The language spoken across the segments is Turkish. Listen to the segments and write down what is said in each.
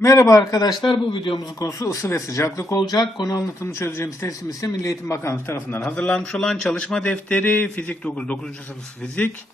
Merhaba arkadaşlar, bu videomuzun konusu ısı ve sıcaklık olacak. Konu anlatımını çözeceğimiz testim ise Milli Eğitim Bakanlığı tarafından hazırlanmış olan çalışma defteri Fizik 9, 9. sınıf fizik,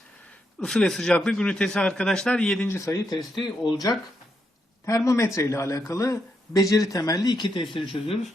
ısı ve sıcaklık ünitesi arkadaşlar 7. sayı testi olacak. Termometre ile alakalı beceri temelli iki testini çözüyoruz.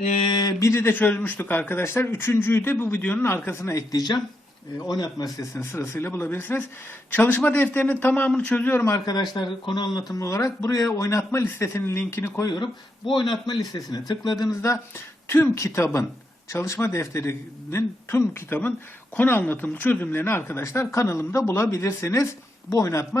Ee, biri de çözmüştük arkadaşlar. Üçüncüyü de bu videonun arkasına ekleyeceğim. Ee, oynatma listesini sırasıyla bulabilirsiniz. Çalışma defterinin tamamını çözüyorum arkadaşlar konu anlatımlı olarak. Buraya oynatma listesinin linkini koyuyorum. Bu oynatma listesine tıkladığınızda tüm kitabın çalışma defterinin tüm kitabın konu anlatımlı çözümlerini arkadaşlar kanalımda bulabilirsiniz. Bu oynatma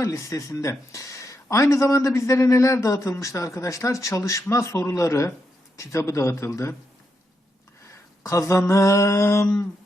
listesinde. Aynı zamanda bizlere neler dağıtılmıştı arkadaşlar? Çalışma soruları kitabı dağıtıldı. Kazanım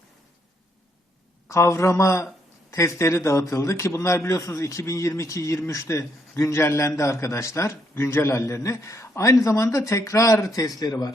kavrama testleri dağıtıldı ki bunlar biliyorsunuz 2022-23'te güncellendi arkadaşlar. Güncel hallerini. Aynı zamanda tekrar testleri var.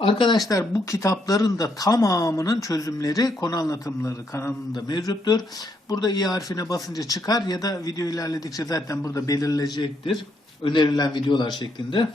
Arkadaşlar bu kitapların da tamamının çözümleri konu anlatımları kanalında mevcuttur. Burada i harfine basınca çıkar ya da video ilerledikçe zaten burada belirleyecektir. Önerilen videolar şeklinde.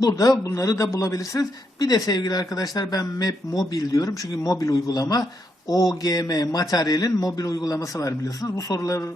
Burada bunları da bulabilirsiniz. Bir de sevgili arkadaşlar ben Map Mobil diyorum. Çünkü mobil uygulama OGM materyalin mobil uygulaması var biliyorsunuz. Bu soruları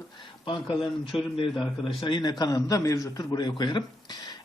bankalarının çözümleri de arkadaşlar yine kanalımda mevcuttur. Buraya koyarım.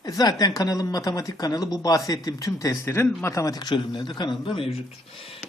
E zaten kanalım matematik kanalı. Bu bahsettiğim tüm testlerin matematik çözümleri de kanalımda mevcuttur.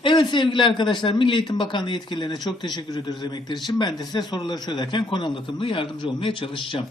Evet sevgili arkadaşlar Milli Eğitim Bakanlığı yetkililerine çok teşekkür ederiz emekleri için. Ben de size soruları çözerken konu anlatımlı yardımcı olmaya çalışacağım.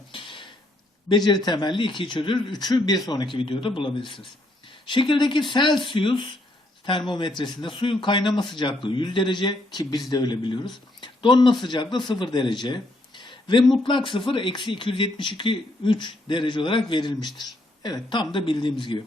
Beceri temelli 2'yi çözüyoruz. 3'ü bir sonraki videoda bulabilirsiniz. Şekildeki Celsius termometresinde suyun kaynama sıcaklığı 100 derece ki biz de öyle biliyoruz. Donma sıcaklığı 0 derece ve mutlak 0 eksi 272 3 derece olarak verilmiştir. Evet tam da bildiğimiz gibi.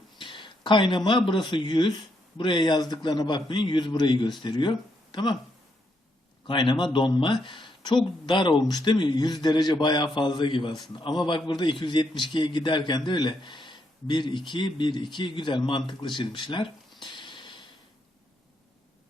Kaynama burası 100. Buraya yazdıklarına bakmayın. 100 burayı gösteriyor. Tamam. Kaynama donma. Çok dar olmuş değil mi? 100 derece bayağı fazla gibi aslında. Ama bak burada 272'ye giderken de öyle. 1, 2, 1, 2 güzel mantıklı çizmişler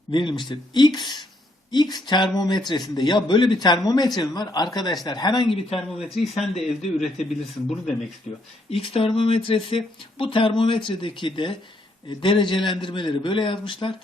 verilmiştir. X X termometresinde ya böyle bir termometre var? Arkadaşlar herhangi bir termometreyi sen de evde üretebilirsin. Bunu demek istiyor. X termometresi bu termometredeki de e, derecelendirmeleri böyle yazmışlar.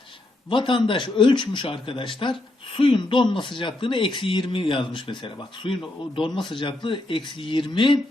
Vatandaş ölçmüş arkadaşlar. Suyun donma sıcaklığını eksi 20 yazmış mesela. Bak suyun donma sıcaklığı eksi 20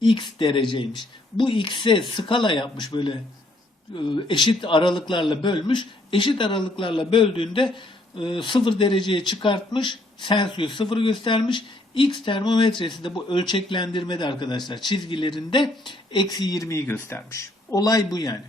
x dereceymiş. Bu x'e skala yapmış böyle eşit aralıklarla bölmüş. Eşit aralıklarla böldüğünde 0 dereceye çıkartmış. Celsius 0 göstermiş. X termometresi de bu ölçeklendirmede arkadaşlar çizgilerinde eksi 20'yi göstermiş. Olay bu yani.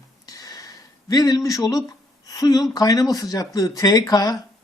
Verilmiş olup suyun kaynama sıcaklığı TK,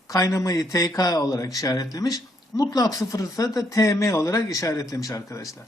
kaynamayı TK olarak işaretlemiş. Mutlak sıfır ise de TM olarak işaretlemiş arkadaşlar.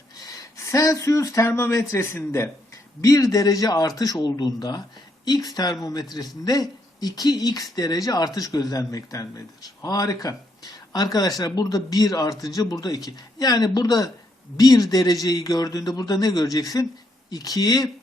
Celsius termometresinde 1 derece artış olduğunda X termometresinde 2x derece artış gözlenmektedir. Harika. Arkadaşlar burada 1 artınca burada 2. Yani burada 1 dereceyi gördüğünde burada ne göreceksin? 2'yi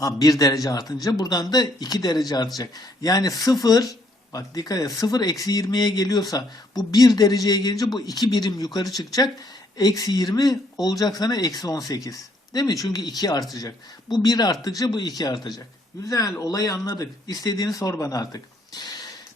1 derece artınca buradan da 2 derece artacak. Yani 0 bak dikkat et 0 eksi 20'ye geliyorsa bu 1 dereceye gelince bu 2 birim yukarı çıkacak. Eksi 20 olacak sana eksi 18. Değil mi? Çünkü 2 artacak. Bu 1 arttıkça bu 2 artacak. Güzel olayı anladık. İstediğini sor bana artık.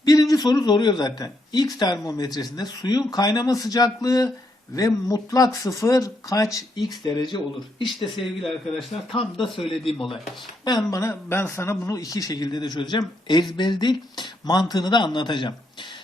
Birinci soru soruyor zaten. X termometresinde suyun kaynama sıcaklığı ve mutlak sıfır kaç x derece olur? İşte sevgili arkadaşlar tam da söylediğim olay. Ben bana ben sana bunu iki şekilde de çözeceğim. Ezber değil, mantığını da anlatacağım.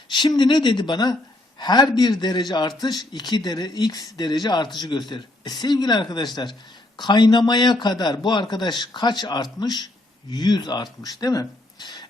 Şimdi ne dedi bana? Her bir derece artış 2 derece x derece artışı gösterir. E sevgili arkadaşlar, kaynamaya kadar bu arkadaş kaç artmış? 100 artmış değil mi?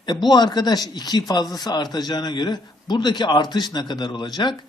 E bu arkadaş 2 fazlası artacağına göre buradaki artış ne kadar olacak?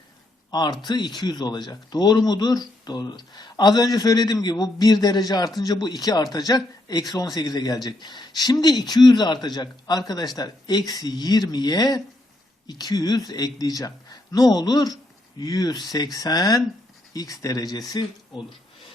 Artı 200 olacak. Doğru mudur? Doğrudur. Az önce söylediğim gibi bu 1 derece artınca bu 2 artacak. Eksi 18'e gelecek. Şimdi 200 artacak. Arkadaşlar eksi 20'ye 200 ekleyeceğim. Ne olur? 180 x derecesi olur.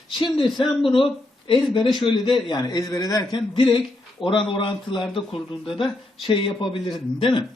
Şimdi sen bunu ezbere şöyle de yani ezbere derken direkt oran orantılarda kurduğunda da şey yapabilirdin değil mi?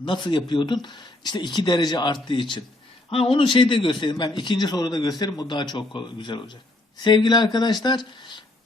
Nasıl yapıyordun? İşte 2 derece arttığı için. Ha onu şeyde göstereyim ben ikinci soruda göstereyim o daha çok güzel olacak. Sevgili arkadaşlar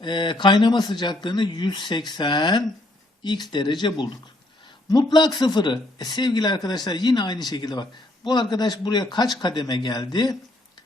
e, kaynama sıcaklığını 180 x derece bulduk. Mutlak sıfırı e, sevgili arkadaşlar yine aynı şekilde bak. Bu arkadaş buraya kaç kademe geldi?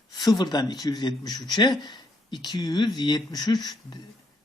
Sıfırdan 273'e 273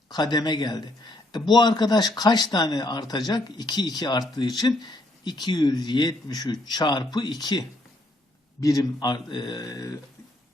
kademe geldi. E, bu arkadaş kaç tane artacak? 2 2 arttığı için 273 çarpı 2 birim e,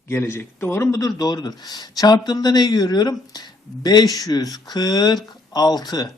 gelecek. Doğru mudur? Doğrudur. Çarptığımda ne görüyorum? 546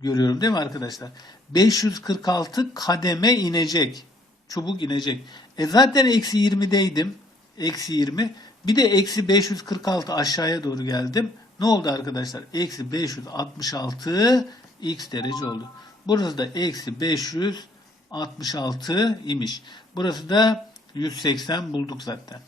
görüyorum değil mi arkadaşlar? 546 kademe inecek. Çubuk inecek. E zaten eksi 20'deydim. Eksi 20. Bir de eksi 546 aşağıya doğru geldim. Ne oldu arkadaşlar? Eksi 566 x derece oldu. Burası da eksi 566 imiş. Burası da 180 bulduk zaten.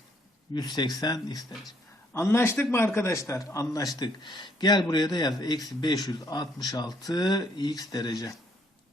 180 x derece. Anlaştık mı arkadaşlar? Anlaştık. Gel buraya da yaz. Eksi 566 x derece.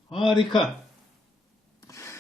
Harika.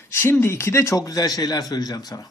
Şimdi 2'de çok güzel şeyler söyleyeceğim sana.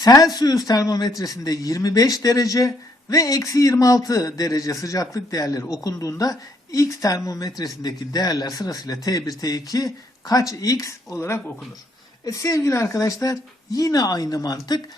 Celsius termometresinde 25 derece ve eksi 26 derece sıcaklık değerleri okunduğunda X termometresindeki değerler sırasıyla T1, T2 kaç X olarak okunur? E, sevgili arkadaşlar yine aynı mantık.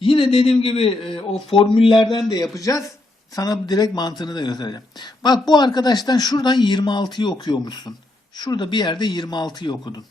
Yine dediğim gibi e, o formüllerden de yapacağız. Sana direkt mantığını da göstereceğim. Bak bu arkadaştan şuradan 26'yı okuyormuşsun. Şurada bir yerde 26'yı okudun.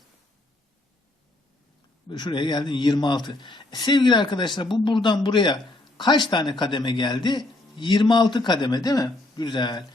Şuraya geldin 26. E, sevgili arkadaşlar bu buradan buraya kaç tane kademe geldi? 26 kademe değil mi? Güzel.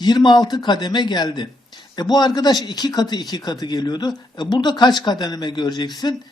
26 kademe geldi. E bu arkadaş iki katı iki katı geliyordu. E burada kaç kademe göreceksin?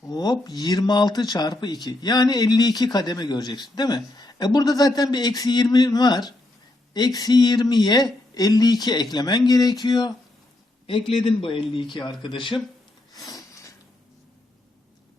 Hop 26 çarpı 2. Yani 52 kademe göreceksin değil mi? E burada zaten bir eksi 20 var. Eksi 20'ye 52 eklemen gerekiyor. Ekledin bu 52 arkadaşım.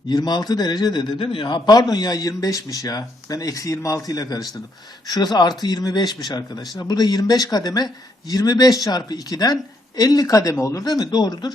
26 derece dedi değil mi? Ha, pardon ya 25'miş ya. Ben eksi 26 ile karıştırdım. Şurası artı 25'miş arkadaşlar. Burada 25 kademe 25 çarpı 2'den 50 kademe olur değil mi? Doğrudur.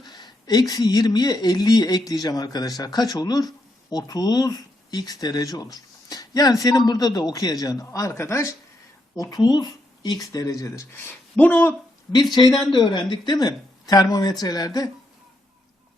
Eksi 20'ye 50'yi ekleyeceğim arkadaşlar. Kaç olur? 30 x derece olur. Yani senin burada da okuyacağın arkadaş 30 x derecedir. Bunu bir şeyden de öğrendik değil mi? Termometrelerde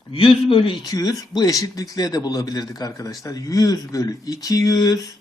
100 bölü 200 bu eşitlikle de bulabilirdik arkadaşlar. 100 bölü 200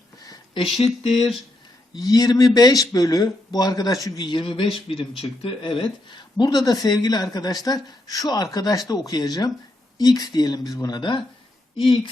eşittir 25 bölü bu arkadaş çünkü 25 birim çıktı. Evet. Burada da sevgili arkadaşlar şu arkadaşta okuyacağım. X diyelim biz buna da. X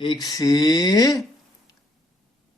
eksi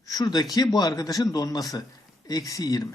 şuradaki bu arkadaşın donması. Eksi 20.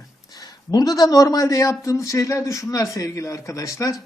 Burada da normalde yaptığımız şeyler de şunlar sevgili arkadaşlar.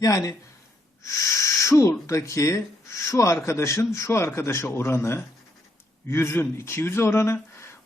Yani şuradaki şu arkadaşın şu arkadaşa oranı 100'ün 200'e oranı.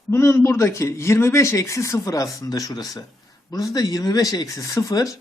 Bunun buradaki 25 eksi 0 aslında şurası. Burası da 25 eksi 0.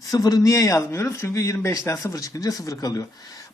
Sıfırı niye yazmıyoruz? Çünkü 25'ten 0 çıkınca 0 kalıyor.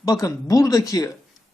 Bakın buradaki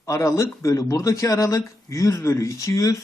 aralık bölü buradaki aralık 100 bölü 200.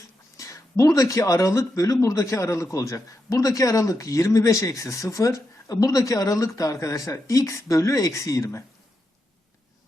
Buradaki aralık bölü buradaki aralık olacak. Buradaki aralık 25 eksi 0. Buradaki aralık da arkadaşlar x bölü eksi 20.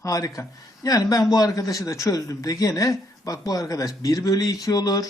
Harika. Yani ben bu arkadaşı da çözdüğümde gene bak bu arkadaş 1 bölü 2 olur.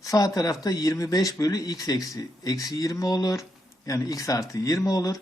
Sağ tarafta 25 bölü x eksi, eksi 20 olur. Yani x artı 20 olur.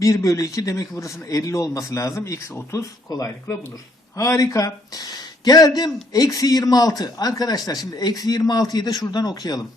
1 bölü 2 demek ki burasının 50 olması lazım. x 30 kolaylıkla bulur. Harika. Geldim eksi 26. Arkadaşlar şimdi eksi 26'yı da şuradan okuyalım.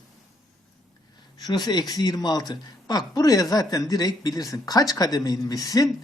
Şurası eksi 26. Bak buraya zaten direkt bilirsin. Kaç kademe inmişsin?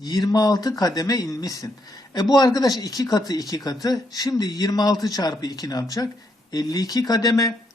26 kademe inmişsin. E bu arkadaş 2 katı 2 katı. Şimdi 26 çarpı 2 ne yapacak? 52 kademe.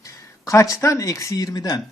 Kaçtan? Eksi 20'den.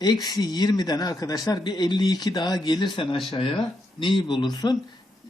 Eksi 20'den arkadaşlar bir 52 daha gelirsen aşağıya neyi bulursun?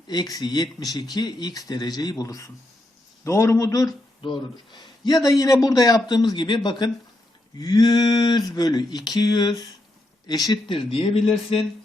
Eksi 72 x dereceyi bulursun. Doğru mudur? Doğrudur. Ya da yine burada yaptığımız gibi bakın 100 bölü 200 eşittir diyebilirsin.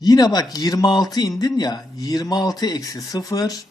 Yine bak 26 indin ya 26 eksi 0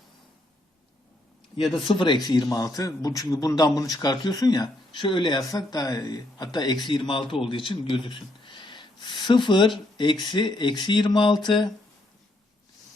ya da 0 eksi 26 bu çünkü bundan bunu çıkartıyorsun ya şöyle yazsak daha iyi. Hatta eksi 26 olduğu için gözüksün. 0 eksi eksi 26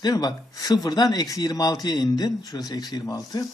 değil mi bak sıfırdan eksi 26'ya indin şurası eksi 26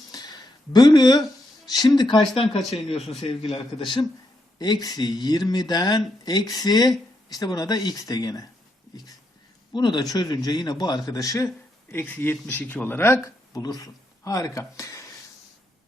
bölü şimdi kaçtan kaça iniyorsun sevgili arkadaşım eksi 20'den eksi İşte buna da x de gene. X. Bunu da çözünce yine bu arkadaşı eksi 72 olarak bulursun. Harika.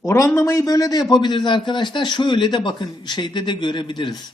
Oranlamayı böyle de yapabiliriz arkadaşlar. Şöyle de bakın şeyde de görebiliriz.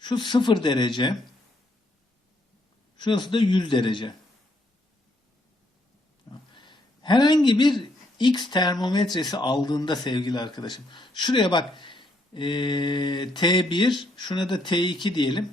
Şu 0 derece. Şurası da 100 derece. Herhangi bir X termometresi aldığında sevgili arkadaşım. Şuraya bak. Ee, T1 şuna da T2 diyelim.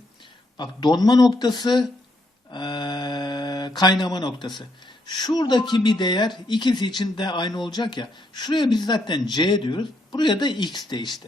Bak donma noktası kaynama noktası. Şuradaki bir değer ikisi için de aynı olacak ya. Şuraya biz zaten C diyoruz. Buraya da X de işte.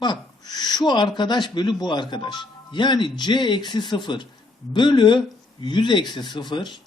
Bak şu arkadaş bölü bu arkadaş. Yani C eksi 0 bölü 100 eksi 0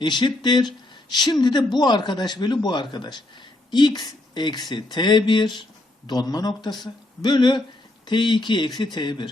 eşittir. Şimdi de bu arkadaş bölü bu arkadaş. X eksi T1 donma noktası bölü T2 eksi T1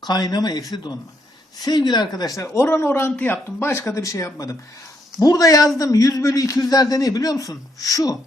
kaynama eksi donma. Sevgili arkadaşlar oran orantı yaptım. Başka da bir şey yapmadım. Burada yazdım 100 bölü 200'lerde ne biliyor musun? Şu.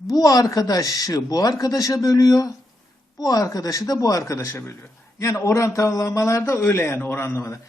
Bu arkadaşı bu arkadaşa bölüyor. Bu arkadaşı da bu arkadaşa bölüyor. Yani orantılamalarda öyle yani oranlamada.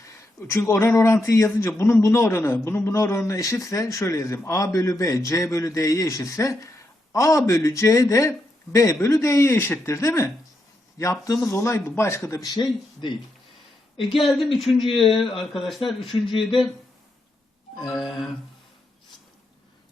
Çünkü oran orantıyı yazınca bunun buna oranı, bunun buna oranı eşitse şöyle yazayım. A bölü B, C bölü D'ye eşitse A bölü C de B bölü D'ye eşittir değil mi? Yaptığımız olay bu. Başka da bir şey değil. E geldim üçüncüye arkadaşlar. Üçüncüyü de eee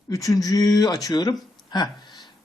Üçüncüyü açıyorum. Heh.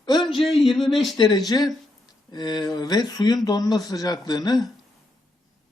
Önce 25 derece e, ve suyun donma sıcaklığını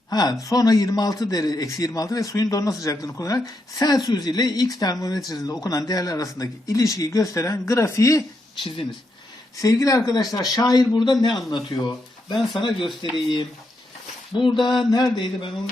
ha sonra 26 derece eksi 26 ve suyun donma sıcaklığını kullanarak Celsius ile X termometresinde okunan değerler arasındaki ilişkiyi gösteren grafiği çiziniz. Sevgili arkadaşlar şair burada ne anlatıyor? Ben sana göstereyim. Burada neredeydi ben onu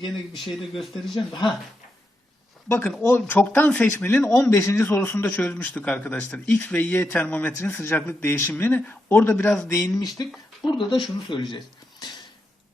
yine bir şeyde göstereceğim. Ha Bakın o çoktan seçmelinin 15. sorusunda çözmüştük arkadaşlar. X ve Y termometrenin sıcaklık değişimini orada biraz değinmiştik. Burada da şunu söyleyeceğiz.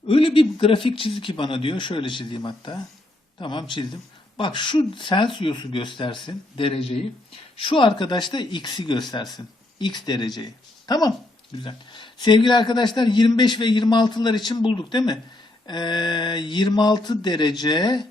Öyle bir grafik çiz ki bana diyor. Şöyle çizeyim hatta. Tamam çizdim. Bak şu Celsius'u göstersin dereceyi. Şu arkadaş da X'i göstersin. X dereceyi. Tamam. Güzel. Sevgili arkadaşlar 25 ve 26'lar için bulduk değil mi? Ee, 26 derece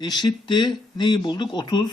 eşitti. Neyi bulduk? 30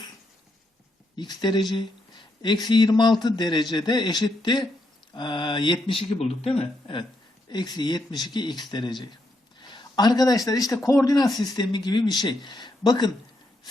x derece. Eksi 26 derecede eşitti. Aa, 72 bulduk değil mi? Evet. Eksi 72 x derece. Arkadaşlar işte koordinat sistemi gibi bir şey. Bakın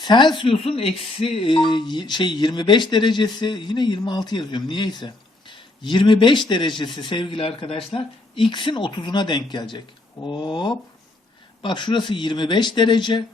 Celsius'un eksi e, şey 25 derecesi yine 26 yazıyorum niyeyse. 25 derecesi sevgili arkadaşlar x'in 30'una denk gelecek. Hop. Bak şurası 25 derece.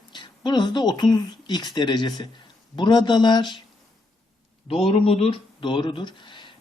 Burası da 30x derecesi. Buradalar. Doğru mudur? Doğrudur.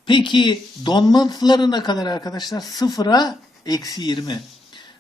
Peki donmaları kadar arkadaşlar? Sıfıra eksi 20.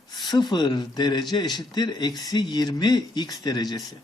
0 derece eşittir eksi 20 x derecesi.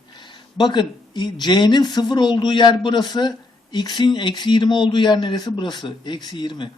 Bakın c'nin 0 olduğu yer burası. X'in eksi 20 olduğu yer neresi? Burası. Eksi 20.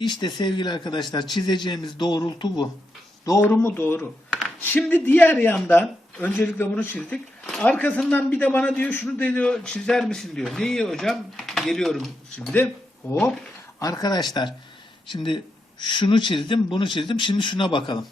İşte sevgili arkadaşlar çizeceğimiz doğrultu bu. Doğru mu? Doğru. Şimdi diğer yandan öncelikle bunu çizdik. Arkasından bir de bana diyor şunu diyor çizer misin diyor. Neyi hocam? Geliyorum şimdi. Hop. Arkadaşlar şimdi şunu çizdim bunu çizdim. Şimdi şuna bakalım.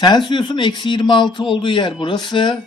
Celsius'un eksi 26 olduğu yer burası.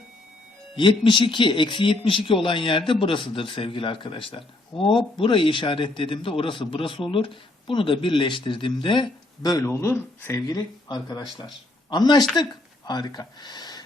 72, eksi 72 olan yerde burasıdır sevgili arkadaşlar. Hop burayı işaretlediğimde orası burası olur. Bunu da birleştirdiğimde böyle olur sevgili arkadaşlar. Anlaştık. Harika.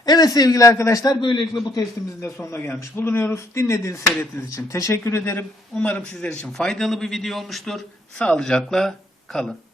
Evet sevgili arkadaşlar böylelikle bu testimizin de sonuna gelmiş bulunuyoruz. Dinlediğiniz seyrettiğiniz için teşekkür ederim. Umarım sizler için faydalı bir video olmuştur. Sağlıcakla kalın.